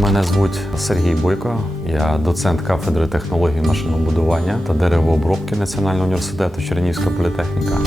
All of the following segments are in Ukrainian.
Мене звуть Сергій Бойко. Я доцент кафедри технології машинобудування та деревообробки Національного університету Чернігівська політехніка.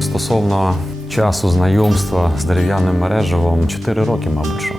Стосовно часу знайомства з дерев'яним мережевом 4 роки, мабуть. що.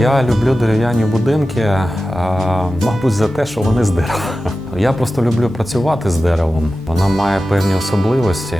Я люблю дерев'яні будинки, мабуть, за те, що вони з дерева. Я просто люблю працювати з деревом. Воно має певні особливості,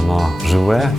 воно живе.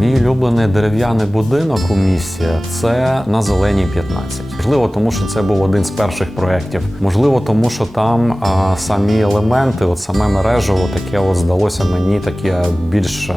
Мій улюблений дерев'яний будинок у місті це на Зеленій 15. Можливо, тому що це був один з перших проєктів. Можливо, тому що там а, самі елементи, от саме мережево, таке от здалося мені таке більш. е,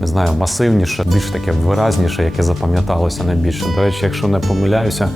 Не знаю, масивніше, більш таке виразніше, яке запам'яталося найбільше. До речі, якщо не помиляюся,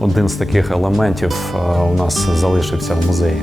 один з таких елементів е, у нас залишився в музеї.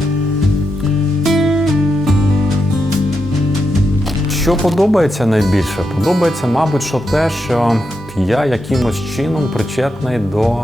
Що подобається найбільше? Подобається, мабуть, що те, що я якимось чином причетний до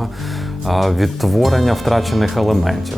відтворення втрачених елементів.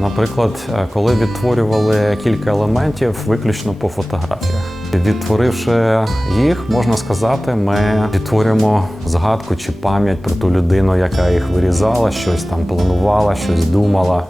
Наприклад, е, коли відтворювали кілька елементів виключно по фотографіях. Відтворивши їх, можна сказати, ми відтворюємо згадку чи пам'ять про ту людину, яка їх вирізала, щось там планувала, щось думала.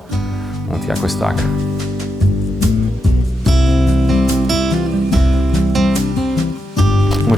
От якось так.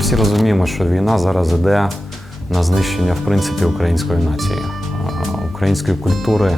Всі розуміємо, що війна зараз іде на знищення в принципі української нації, української культури,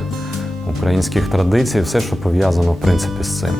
українських традицій, все, що пов'язано в принципі з цим.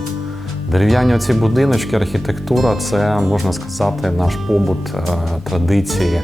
Дерев'яні оці будиночки, архітектура це можна сказати наш побут, е, традиції, е,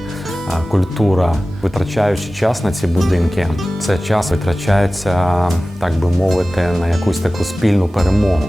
культура. Витрачаючи час на ці будинки, це час витрачається, так би мовити, на якусь таку спільну перемогу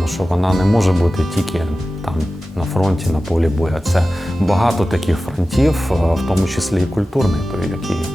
тому що вона не може бути тільки там на фронті, на полі бою. Це багато таких фронтів, е, в тому числі і культурний, який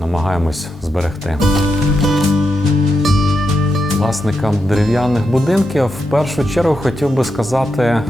намагаємось зберегти. Власникам дерев'яних будинків в першу чергу хотів би сказати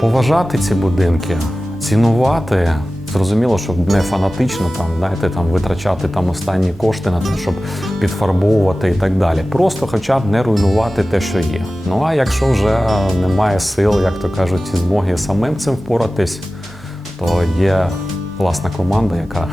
поважати ці будинки, цінувати. Зрозуміло, щоб не фанатично там, знаєте, там витрачати там останні кошти на те, щоб підфарбовувати і так далі. Просто хоча б не руйнувати те, що є. Ну а якщо вже немає сил, як то кажуть, і змоги самим цим впоратись, то є власна команда, яка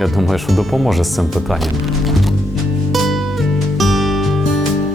я думаю, що допоможе з цим питанням.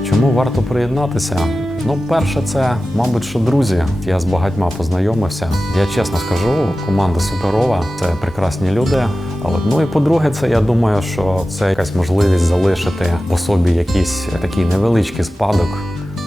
Чому варто приєднатися? Ну, перше, це, мабуть, що друзі. Я з багатьма познайомився. Я чесно скажу, команда суперова, це прекрасні люди. А от, ну і по-друге, це я думаю, що це якась можливість залишити в особі якийсь такий невеличкий спадок.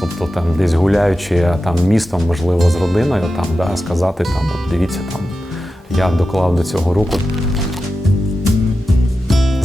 Тобто там десь гуляючи там містом, можливо, з родиною, там да, сказати там, от дивіться, там я доклав до цього руку.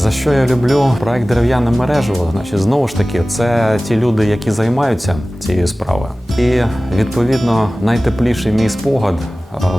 За що я люблю проект дерев'яне мережево? Значить, знову ж таки, це ті люди, які займаються цією справою. І відповідно найтепліший мій спогад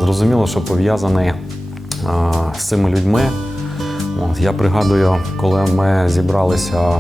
зрозуміло, що пов'язаний з цими людьми. Я пригадую, коли ми зібралися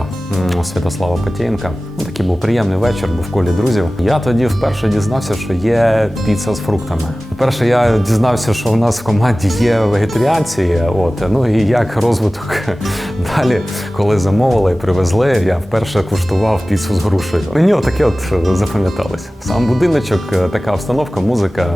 у Святослава Котєнка, ну, такий був приємний вечір, був в колі друзів. Я тоді вперше дізнався, що є піца з фруктами. Перше, я дізнався, що в нас в команді є вегетаріанці. От ну і як розвиток далі, коли замовили і привезли, я вперше куштував піцу з грушею. Мені отаке от запам'яталося. Сам будиночок, е, така обстановка, музика,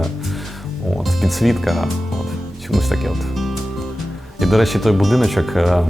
от, підсвітка. От, чомусь таке от. І, до речі, той будиночок, е,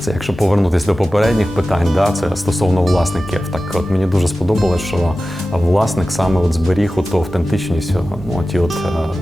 це якщо повернутися до попередніх питань, да, це стосовно власників. Так от мені дуже сподобалось, що власник саме от зберіг оту автентичність, ну, ті от е,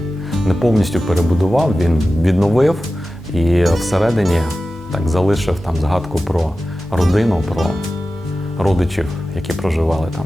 не повністю перебудував, він відновив і всередині так залишив там згадку про родину, про родичів, які проживали там.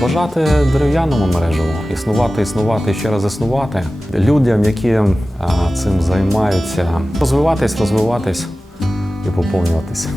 Побажати дерев'яному мережу, існувати, існувати ще раз існувати. Людям, які цим займаються, розвиватись, розвиватись і поповнюватись.